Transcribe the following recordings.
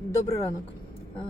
Добрий ранок. Е,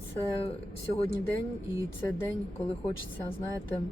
Це сьогодні день, і це день, коли хочеться, знаєте,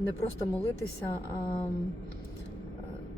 не просто молитися, а е,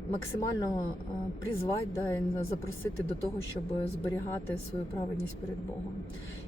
максимально е, призвати, да, і запросити до того, щоб зберігати свою праведність перед Богом.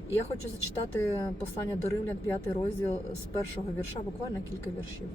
І я хочу зачитати послання до Римлян, 5 розділ з першого вірша, буквально кілька віршів.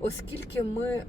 Оскільки ми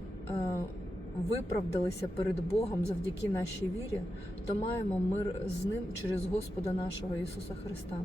виправдалися перед Богом завдяки нашій вірі, то маємо мир з ним через Господа нашого Ісуса Христа.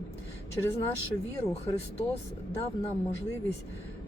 Через нашу віру Христос дав нам можливість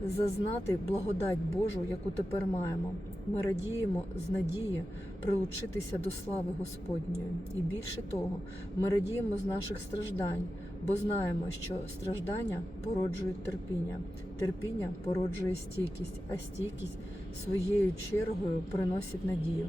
зазнати благодать Божу, яку тепер маємо. Ми радіємо з надії прилучитися до слави Господньої. І більше того, ми радіємо з наших страждань, бо знаємо, що страждання породжують терпіння, терпіння породжує стійкість, а стійкість своєю чергою приносить надію.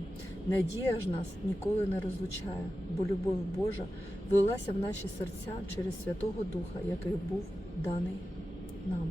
Надія ж нас ніколи не розлучає, бо любов Божа влилася в наші серця через Святого Духа, який був даний нам.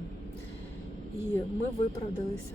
І ми виправдалися.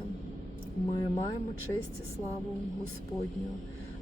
Ми маємо честь і славу Господню.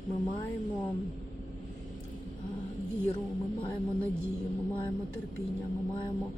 Ми маємо віру, ми маємо надію, ми маємо терпіння, ми маємо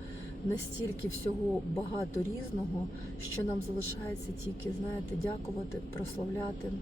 настільки всього багато різного, що нам залишається тільки, знаєте, дякувати, прославляти,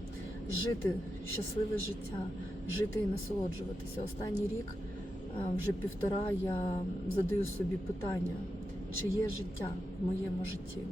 жити щасливе життя, жити і насолоджуватися. Останній рік, вже півтора, я задаю собі питання, чи є життя в моєму житті.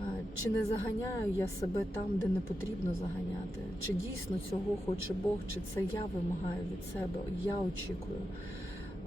Е, Чи не заганяю я себе там, де не потрібно заганяти? Чи дійсно цього хоче Бог, чи це я вимагаю від себе, я очікую?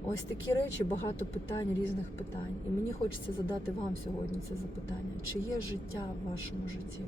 Ось такі речі, багато питань, різних питань. І мені хочеться задати вам сьогодні це запитання: чи є життя в вашому житті?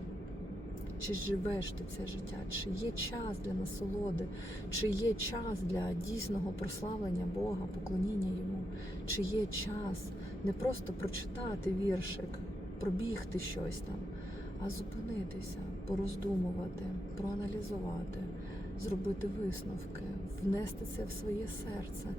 Чи живеш ти це життя? Чи є час для насолоди? Чи є час для дійсного прославлення Бога, поклоніння Йому? Чи є час не просто прочитати віршик, пробігти щось там, а зупинитися, пороздумувати, проаналізувати, зробити висновки, внести це в своє серце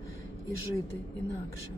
і жити інакше,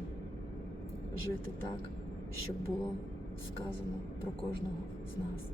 жити так, щоб було сказано про кожного з нас.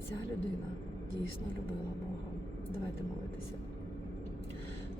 Ця людина дійсно любила Бога. Давайте молитися.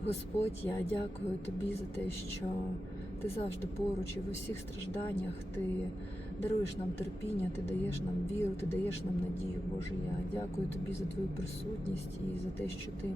Господь, я дякую тобі за те, що ти завжди поруч і в усіх стражданнях ти даруєш нам терпіння, ти даєш нам віру, ти даєш нам надію, Боже. Я дякую тобі за твою присутність і за те, що ти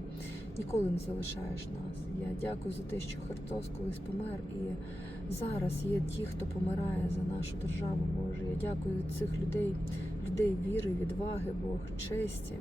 ніколи не залишаєш нас. Я дякую за те, що Христос колись помер, і зараз є ті, хто помирає за нашу державу, Боже. Я дякую цих людей, людей віри, відваги, Бог, честі,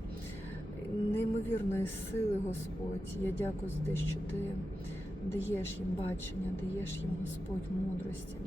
неймовірної сили, Господь. Я дякую за те, що ти даєш їм бачення, даєш їм Господь мудрості.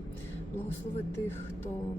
Благослови тих, хто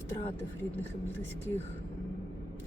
втратив рідних і близьких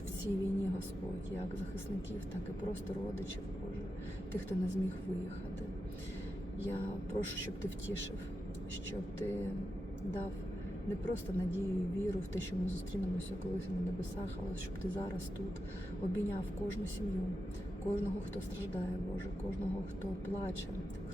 в цій війні, Господь, як захисників, так і просто родичів, Боже, тих, хто не зміг виїхати. Я прошу, щоб ти втішив, щоб ти дав не просто надію і віру в те, що ми зустрінемося колись на небесах, але щоб ти зараз тут обійняв кожну сім'ю, кожного, хто страждає, Боже, кожного, хто плаче,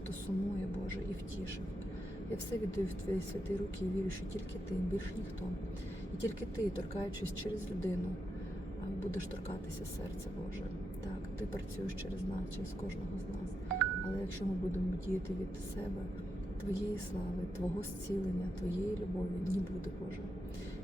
хто сумує, Боже, і втішив. Я все віддаю в твої святі руки і вірю, що тільки ти, більше ніхто. І тільки ти, торкаючись через людину, будеш торкатися серця Боже. Так, ти працюєш через нас, через кожного з нас. Але якщо ми будемо діяти від себе, твоєї слави, твого зцілення, твоєї любові не буде, Боже.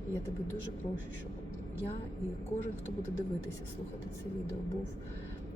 І я тебе дуже прошу, щоб я і кожен, хто буде дивитися, слухати це відео, був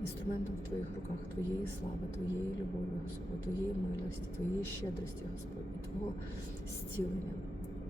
інструментом в твоїх руках твоєї слави, твоєї любові, Господь, твоєї милості, твоєї щедрості, Господь, і твого зцілення.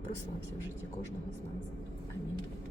Прослався в житті кожного з нас. Амінь.